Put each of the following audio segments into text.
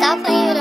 Stop playing with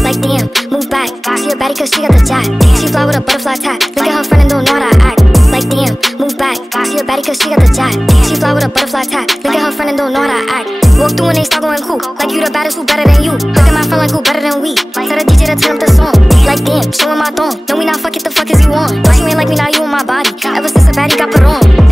Like damn, move back. She a baddie cause she got the jack. She fly with a butterfly tap. Look at her friend and don't know how to act. Like damn, move back. She a baddie cause she got the jack. She fly with a butterfly tap. Look at her friend and don't know how to act. Walk through and they start going cool. Like you the baddest, who better than you? Look at my friend like who better than we? Tell the DJ to turn up the song. Like damn, showing my thong. No, we not fuck it, the fuck is you on? But you ain't like me, now you on my body. Ever since a baddie got put on.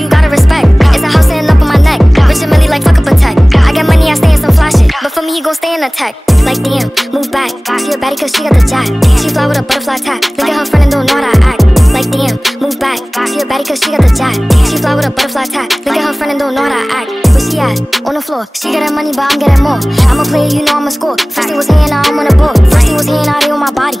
But for me, he gon' stay in the tech. Like damn, move back. She a baddie cause she got the jack. She fly with a butterfly tap. Look at her friend and don't know how to act. Like damn, move back. She a baddie cause she got the jack. She fly with a butterfly tap. Look at her friend and don't know how to act. Where she at? On the floor. She got getting money, but I'm getting more. I'm a player, you know I'm a score. First he was hating, now I'm on the board. First he was hating, now they on my body.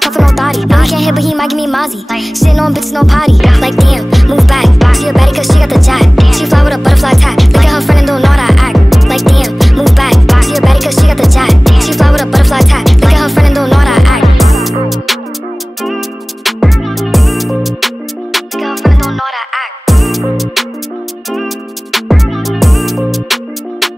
Puffin' on thotty. He can't hit, but he might give me mozzie. Sitting on bitches, no potty. Like damn,